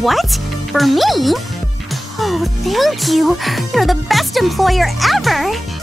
What? For me? Oh, thank you. You're the best employer ever.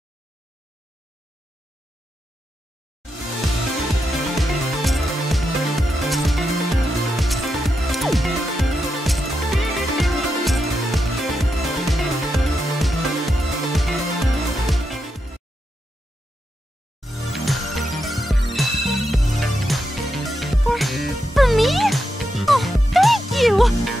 Thank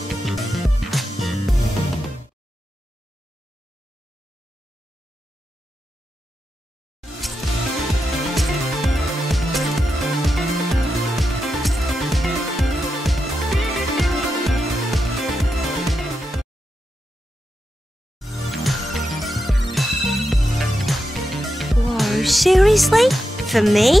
seriously? For me?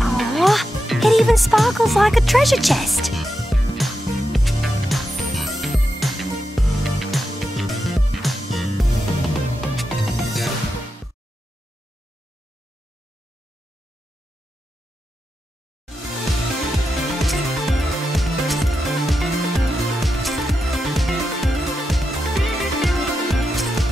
Oh, it even sparkles like a treasure chest.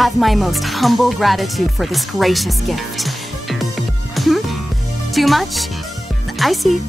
Have my most humble gratitude for this gracious gift. Hmm? Too much? I see.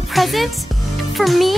A present? For me?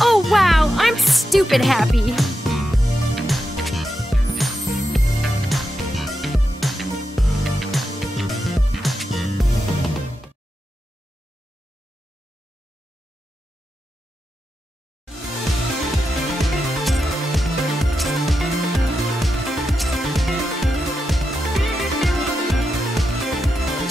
Oh wow, I'm stupid happy.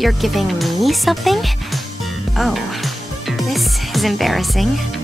You're giving me something? Oh, this is embarrassing.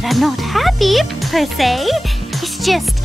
That I'm not happy per se. It's just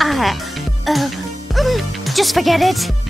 uh uh mm, just forget it.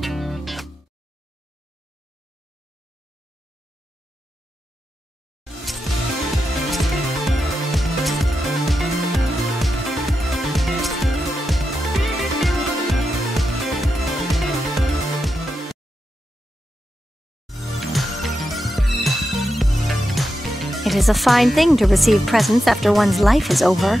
It is a fine thing to receive presents after one's life is over.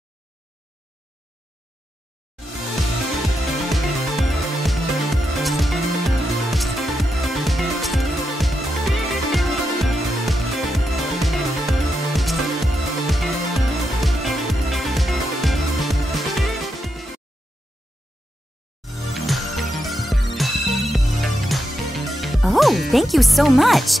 Oh, thank you so much.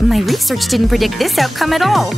My research didn't predict this outcome at all.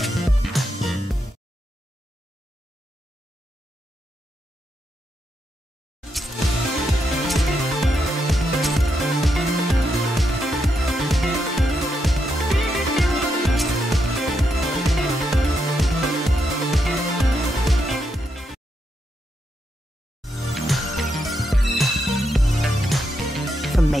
Me?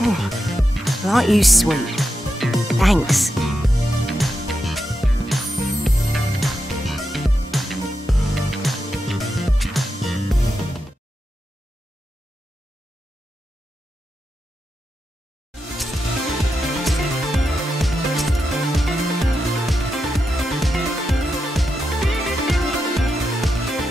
Oh, aren't you sweet? Thanks.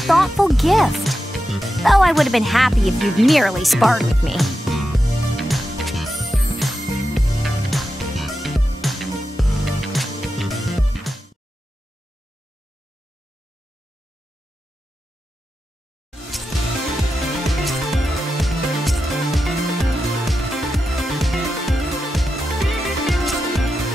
Thoughtful gift. Though I would have been happy if you'd merely sparred with me.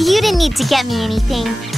You didn't need to get me anything.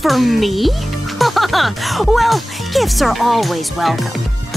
For me? well, gifts are always welcome.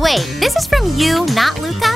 Wait, this is from you, not Luca?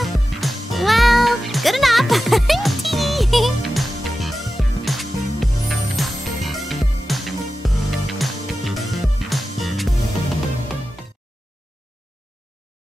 Well, good enough.